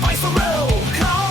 เร็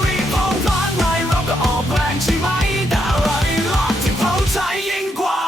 เรีบเอาล้านไล่เราก็ออกแรงใช่ไหมแต่อะไรล่ะที่เขาใจยิ่งกว่า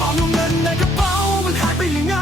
มองเงินในกระเป๋ามันหายไปยังไง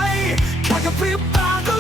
แค่กระพริบตาก็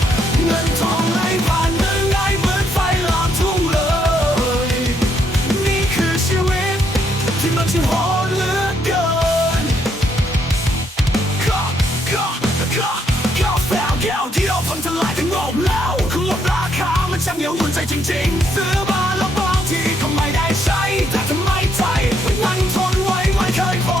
ใจจริงๆ ซื้อบาแล้วบางทีก็ไม่ได้ใช้ แต่ทำไมใจเป็นมันทนไว้ไม่เคยพอ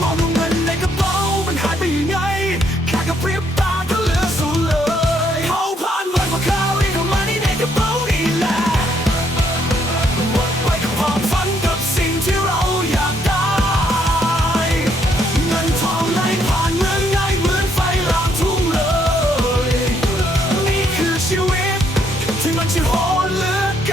มอง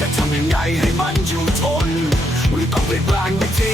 จะทำยังไงให้มันอยู่ทนไม่ต้องไปแปลงวิธี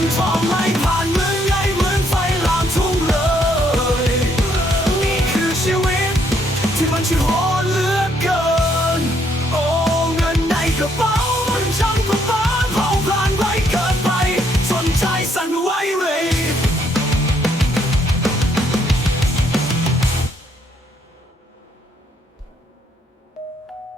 All my man.